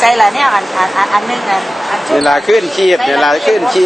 ใส่ละเนี่ยอันอันอันอันหนึงอันอันเวลาขึ้นชีบเวลาขึ้นชี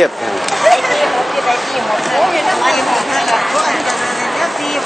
ไอ้ที่หมดที่ไอ้ที่หมดโอ้ยำหมดละ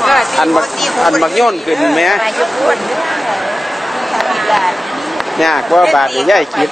อันบอันบักอันบักโย่นขึ้นแหมเายุนยายากกว่าบาทใหญ่คิด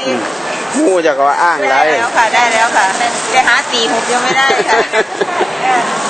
หมู่จะก็อ้างไร ได้แล้วค่ะได้แล้วค่ะไปหาตีหุบยังไม่ได้ค่ะ